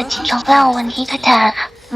ภารกิจของเราวันนี้ก็จะ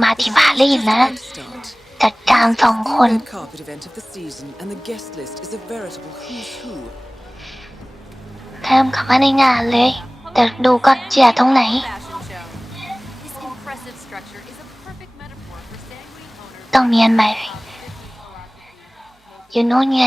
มาที่ปารีสนะ Start. จัดการสองคน Red carpet event of the season, and the guest list is a veritable who's who. เริ่มเข้ามาในงานเลย แต่ดูก็เจียตรงไหน fashion show. This impressive structure is a perfect metaphor for sanguine owners ต้องเนียนไหมอยู่โน่นไง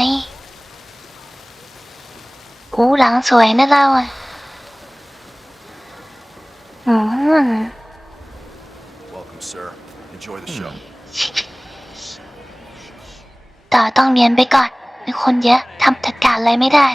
หูหลังสวยนะเราอะ อืม Welcome, sir. Enjoy the show. ต่อต้องเรียนไปก่อน มีคนเยอะทำจัดการอะไรไม่ได้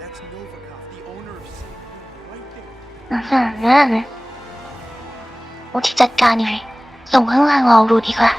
That's Novikov, the owner of St. right there. อือหือโอ้ที่จัดการยังไงส่งข้างล่างลองดูดีกว่า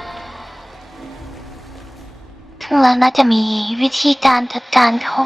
ข้างล่างน่าจะมีวิธีการจัดการเขา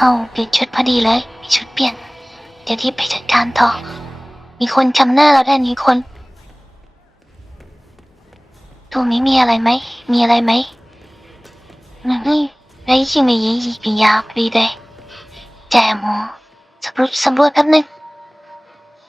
เขาเปลี่ยนชุดพอดีเลย มีชุดเปลี่ยน เดี๋ยวที่ไปจัดการต่อ มีคนจำหน้าเราได้มีคนตรงนี้มีอะไรไหม มีอะไรไหมอืมไอ้ที่มียียีปียาพอดีเลยแจมอสำรวจสำรวจแป๊บนึง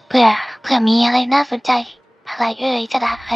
เผื่อเผื่อมีอะไรน่าสนใจ อะไรเอ่ยจะได้อะไร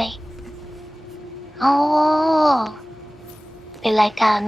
โอ้เป็นรายการ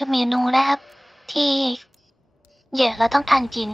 ทุกเมนูนะครับที่เหยื่อเราต้องทานกิน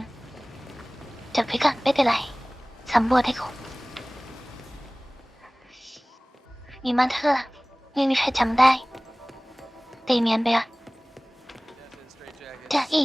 จดไว้ก่อนไม่เป็นไรสำรวจให้ครบมีมันเถอะไม่มีใครจำได้ตีเมียนไปอะจะอี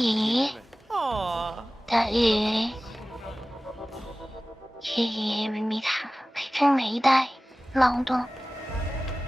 จะอีเฮ้มันมีทางไปข้างไหนได้ ลองดู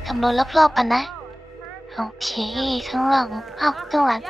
คำนวณรอบๆกันนะ โอเค ข้างหลังเอ้าข้างหลัง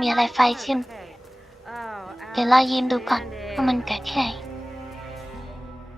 มีอะไรไฟขึ้น เดี๋ยวเรายืนดูก่อนว่ามันเกิดที่ไหน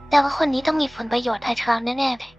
แต่ว่าคนนี้ต้องมีผลประโยชน์ให้เราแน่ๆเลย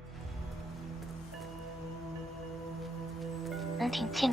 นั่นถึงสิ้น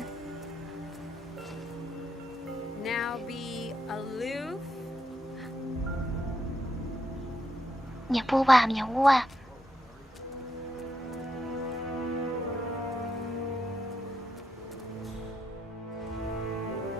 Now be aloof. อย่าพูดว่าอย่าพูดว่า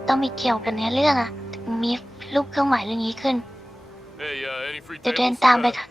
ต้องมีเกี่ยวกับเนื้อเรื่องอะถึงมีรูปเครื่องหมายเรื่องนี้ขึ้น Hey, uh, any free จะเดิน tables? ตามไปทัน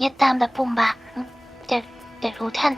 อย่าตามแบบปุ่มบากจะจะรู้ท่าน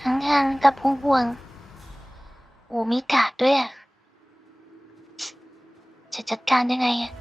ทั้งทางกับพวงห่วงโอ้มีกาดด้วยอะจะจัดการยังไงอะ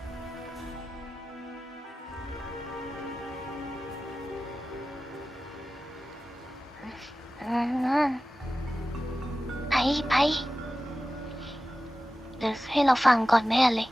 อืมไปไปเดี๋ยวให้เราฟังก่อนแม่เลย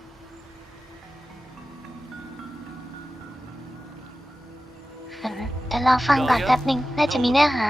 อืมแต่เราฟังก่อนแป๊บหนึ่งน่าจะมีเนื้อหา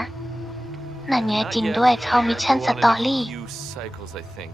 นั่นไง Not จริง yet. ด้วยเขามิชชั่น Go ส on in ตอ a รี่ few cycles, I think.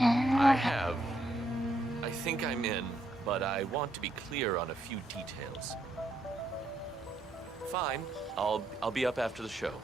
อ่า I have. I think I'm in, but I want to be clear on a few details. Fine. I'll I'll be up after the show.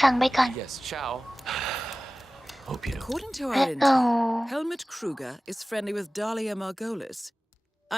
ฟังไปก่อน Yes, ciao. Hope you know. According to our Uh-oh. intel, Helmut Kruger is friendly with Dahlia Margolis.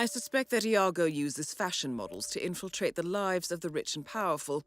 I suspect that Iago uses fashion models to infiltrate the lives of the rich and powerful,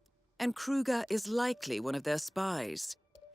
and Kruger is likely one of their spies.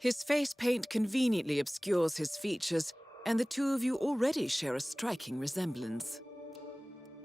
His face paint conveniently obscures his features, and the two of you already share a striking resemblance.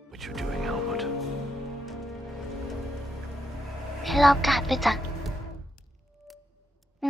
What you doing, Helmut? ให้เรากาดไปจัด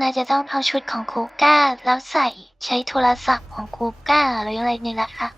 นายจะต้องเอาชุดของคูก้าแล้วใส่ใช้โทรศัพท์ของคูก้าหรืออะไรนี่แหละค่ะ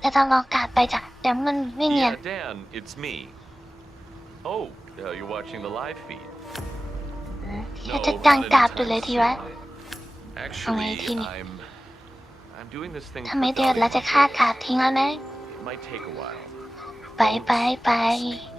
แต่ต้องรอกาดไปจ้ะเดี๋ยวมันไม่เนียน Yeah, Dan, it's me. Oh, uh, you're watching the live feed. จะจัดการกาดไปเลยทีวะ Actually, teeny. I'm I'm doing this thing. ถ้าไม่ for เดือด Dahlia. เราจะฆ่ากาดทิ้งแล้วนะ It might take a while. ไปไปไป Of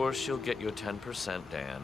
course you'll get your 10%, Dan.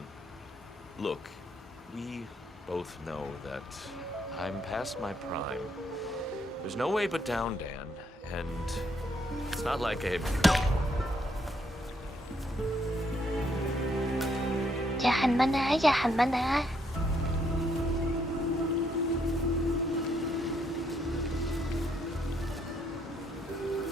Look, we both know that I'm past my prime. There's no way but down, Dan. And it's not like a.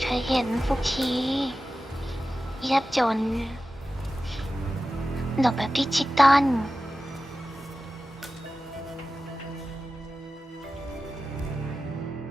ใครเห็นฟุกชี แยบจนหลบแบบดิจิตอล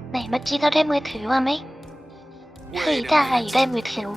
ไหนเมื่อกี้เราได้มือถือมาไหมเฮ้ยได้ได้มือถือ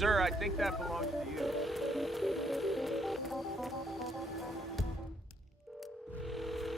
Sir, I think that belongs to you.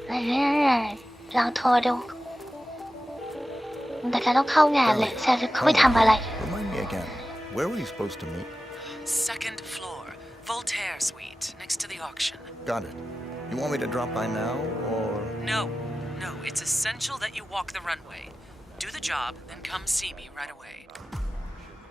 เอ้ยลองโทรดู แต่เราต้องเข้างานเลยจะเขาไปทำอะไร Remind me again, where were you supposed to meet? Second floor, Voltaire Suite, next to the auction. Got it. You want me to drop by now, or...? No, no, it's essential that you walk the runway. Do the job, then come see me right away.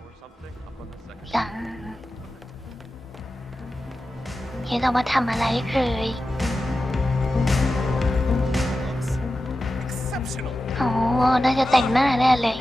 Or something up on the second ยังเห็นเรามาทำอะไรเอ่ย Exceptional. โอ้น่าจะแต่งหน้าแน่เลย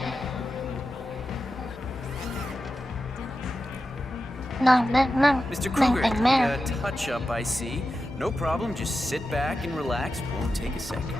นั่งนั่งนั่ง Mr. นั่ง Kruger, แต่งหน้า a touch up, I see. No problem, just sit back and relax. Won't take a second.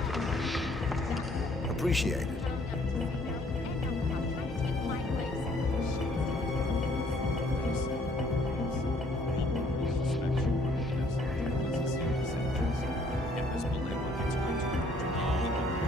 Appreciate it. Accident.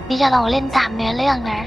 นี่จะลองเล่นตามเนื้อเรื่องนะ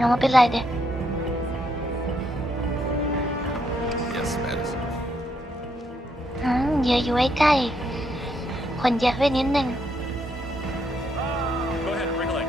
ะแต่งออกมาเป็นไรเด็ก Yes, Madison. อืมเยอะอยู่ใกล้ๆคนเยอะไว้นิดนึง Go ahead, wrinkle it.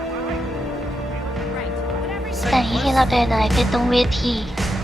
Right. Whatever you แต่ที่เราเดินอะไรไปตรงเวที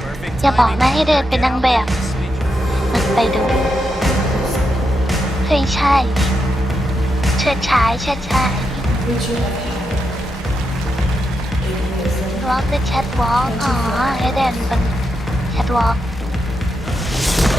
Perfect อย่าบอก timing. นะให้เดินเป็นนางแบบ Sweet. มันไปดูเฮ้ยใช่ เชิดชายเชิดชาย วอล์กได้แชทวอล์กอ๋อให้เดนเป็นแชทวอล์ก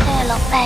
เดินลงไป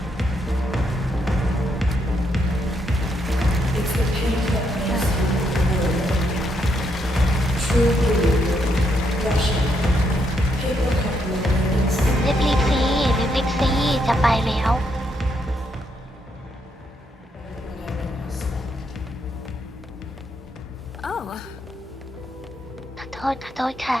ทษขอโทษค่ะ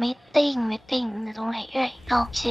มิตติ้งมิตติ้งอยู่ตรงไหนเอ่ยโอเค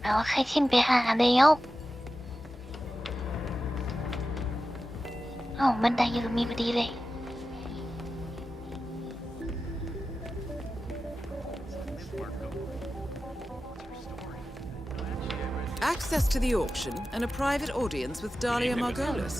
แปลว่าใครขึ้นไปหาแล้วอ๋อบันไดอยู่ตรงนี้พอดีเลย Access to the auction and a private audience with Dahlia Margolis.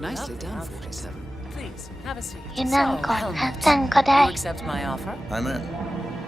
Nicely done, 47. Please, have a seat. ยืนนั่ง So, ก่อน Helmut, ค่ะนั่งก็ได้ you accept my offer? I'm in.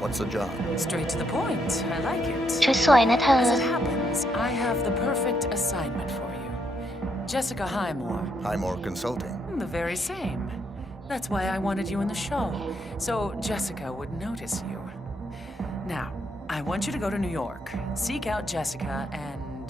What's the job? Straight to the point. I like it. ชุดสวยนะเธอ As it happens, I have the perfect assignment for you. Jessica Highmore, Highmore Consulting. the very same. That's why I wanted you in the show, so Jessica would notice you. Now, I want you to go to New York, seek out Jessica, and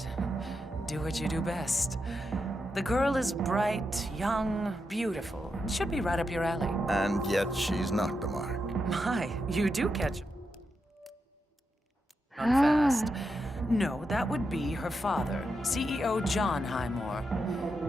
do what you do best. The girl is bright, young, beautiful. Should be right up your alley. And yet she's not the mark. My, you do catch on fast. No, that would be her father, CEO John Highmore.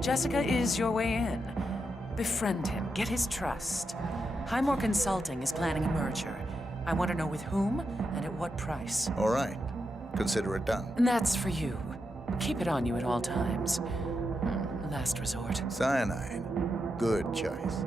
Jessica is your way in. Befriend him, get his trust. Highmore Consulting is planning a merger. I want to know with whom and at what price. All right. Consider it done. And that's for you. Keep it on you at all times. Hmm, Last resort. Cyanide. Good choice.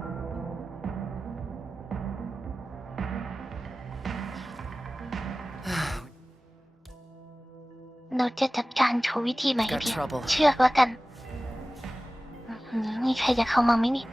เราจะจัดการโชว์วิธีใหม่ Got ดี trouble. เชือกแล้วกันอื้อหือมีใครจะเข้ามาไหมนี่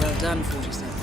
Well done, 47.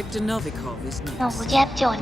Victor Novikov is โอ้ next. แยบจน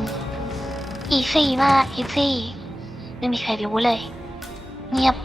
อีซี่มาก อีซี่ ไม่มีใครรู้เลย เงียบ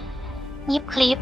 เงียบคลิป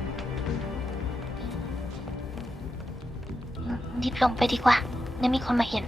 รีบลงไปดีกว่าไม่มีคนมาเห็น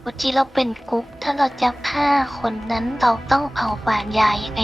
โอกติเราเป็นกุ๊ก ถ้าเราจะฆ่าคนนั้นเราต้องเผาป่านยายยังไง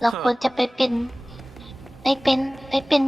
เราควรจะไปเป็น ไปเป็น ไปเป็น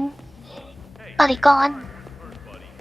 บริกร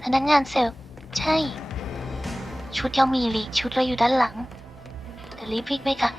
พนักงานเสิร์ฟใช่ ชุดเรามีลีชุดเราอยู่ด้านหลังแต่รีบพลิกไปค่ะ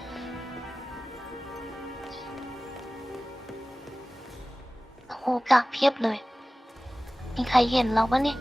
โอ้โหกากเพียบเลย มีใครเห็นเราปะเนี่ย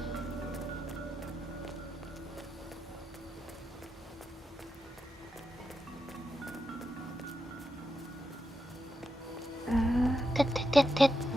เด็ดเด็ดเด็ด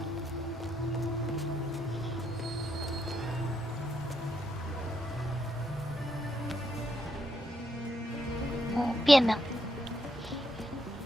ลี่ยนแบบ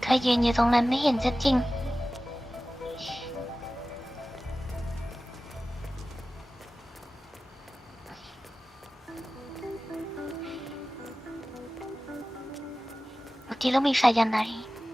ใครยืนอยู่ตรงนั้นไม่เห็นจะจริง เมื่อกี้เรามีสายยาไหน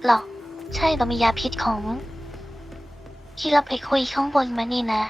หรอ ใช่เรามียาพิษของ ที่เราไปคุยข้างบนมานี่นะ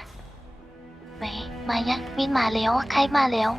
ไหนมายังมินมาแล้วใครมาแล้ว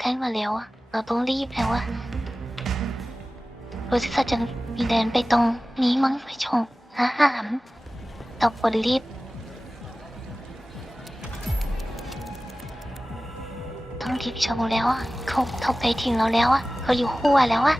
ใครมาแล้วอะเราต้องรีบแล้วอะ รู้สึกว่าจะมีเดินไปตรงนี้มั้งไปชงอาหารต้องรีบต้องรีบชงแล้วอะเขาเขาไปถึงเราแล้วอะเขาอยู่ขั้วแล้วอะ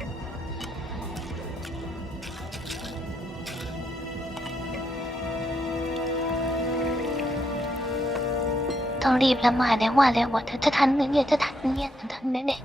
ต้องรีบล้วมาแล้วว่าแล้วว่าเธอจะทันหรือเนี่ยจะทันเนี่ยจะทันแน่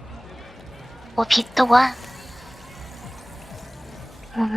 ๆโอ้ผิดตัว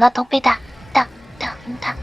เราต้องไปดัก ดัก ดัก ดัก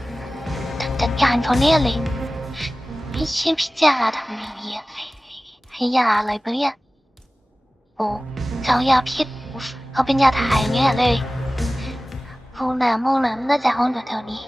ดักจัดการเขาเนี่ยเลยไม่ใช่พี่จาทำอย่างนี้อะให้ให้ให้ยาอะไรปะเนี่ยโอ้เขายาพิษเขาเป็นยาถ่ายเนี่ยเลยห้องน้ำห้องน้ำน่าจะห้องแถวๆนี้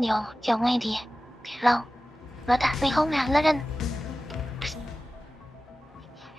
เดี๋ยวเดี๋ยวไงดีเดียวเราเราดักไปห้องน้ำแล้วกัน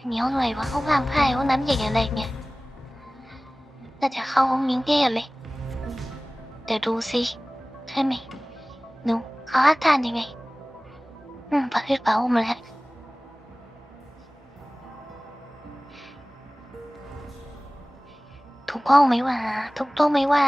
มีห้องอะไรวะห้องน้ำไพ่ห้องน้ำใหญ่อะไรเนี่ยน่าจะเข้าห้องนี้แน่เลย เดี๋ยวดูสิใช่ไหมหนูเขาอาการยังไงอืมประเภทเปล่ามาแล้วถูกห้องไหมวะถูกต้องไหมว่า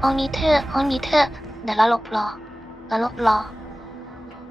ห้องนี้เถอห้องนี้เถอเดี๋ยวเราหลบรอเราหลบรอ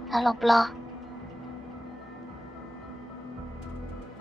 เราหลบรอ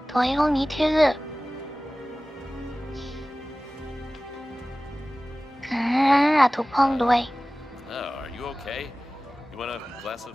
โทรให้องนี้เถอาทุกห้องด้วย Oh, are you okay? You want a glass of.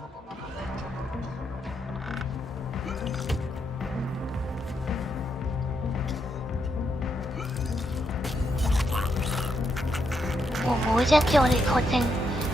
โอ้โหจะเกี่ยวอะไรคนหนึ่ง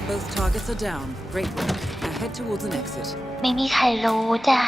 Both targets are down. Great work. Now head towards an exit. ไม่มีใครรู้จ้า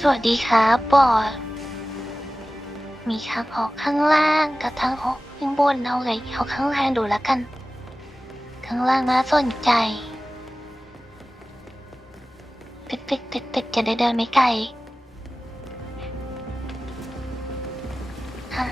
สวัสดีครับบอสมีทางออกข้างล่างกับทางออก ข้างบนเอาไงเอาข้างล่างดูแล้วกัน ข้างล่างน่าสนใจตึกตึกตึกตึกจะได้เดินไม่ไกลอ่า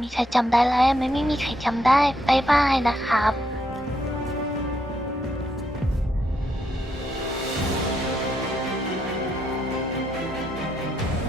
มีใครจำได้แล้วไหมไม่มีใครจำได้บายบายนะครับ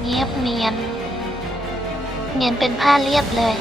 เงียบเนียน เนียนเป็นผ้าเรียบเลย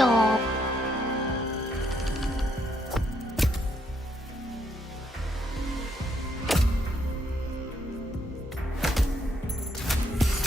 จบ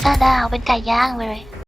อาดาวเป็นไก่ย่างเลย